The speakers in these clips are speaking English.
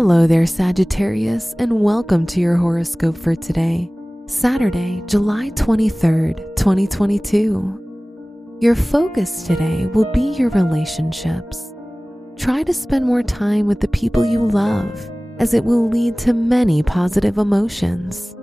Hello there, Sagittarius, and welcome to your horoscope for today, Saturday, July 23rd, 2022. Your focus today will be your relationships. Try to spend more time with the people you love, as it will lead to many positive emotions.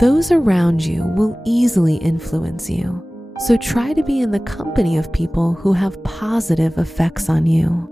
Those around you will easily influence you, so try to be in the company of people who have positive effects on you.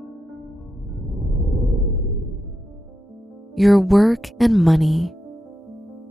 Your work and money.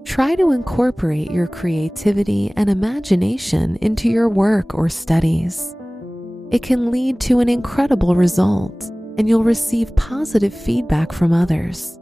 Try to incorporate your creativity and imagination into your work or studies. It can lead to an incredible result, and you'll receive positive feedback from others.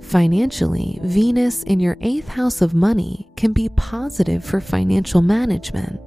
Financially, Venus in your eighth house of money can be positive for financial management,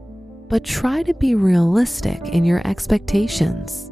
but try to be realistic in your expectations.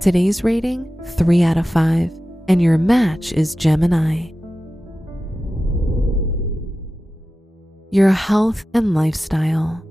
Today's rating 3 out of 5, and your match is Gemini. Your health and lifestyle.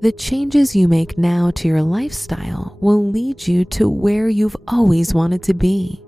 The changes you make now to your lifestyle will lead you to where you've always wanted to be.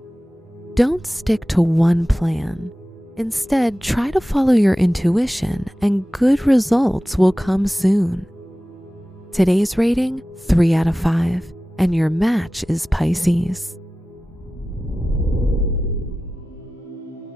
Don't stick to one plan. Instead, try to follow your intuition, and good results will come soon. Today's rating 3 out of 5, and your match is Pisces.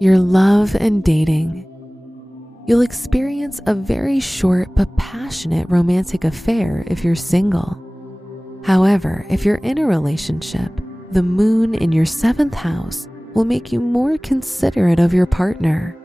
Your love and dating. You'll experience a very short but passionate romantic affair if you're single. However, if you're in a relationship, the moon in your seventh house will make you more considerate of your partner.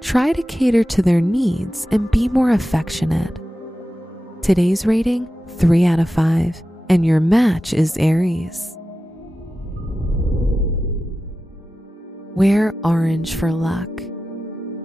Try to cater to their needs and be more affectionate. Today's rating 3 out of 5, and your match is Aries. Wear orange for luck.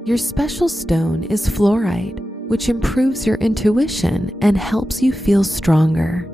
Your special stone is fluorite, which improves your intuition and helps you feel stronger.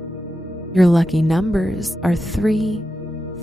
Your lucky numbers are 3,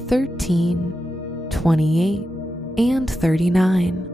13, 28, and 39.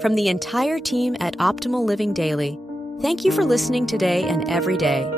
From the entire team at Optimal Living Daily, thank you for listening today and every day